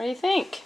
What do you think?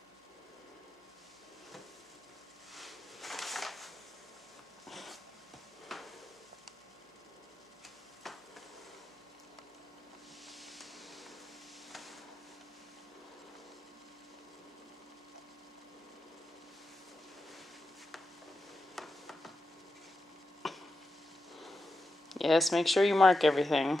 Yes, make sure you mark everything.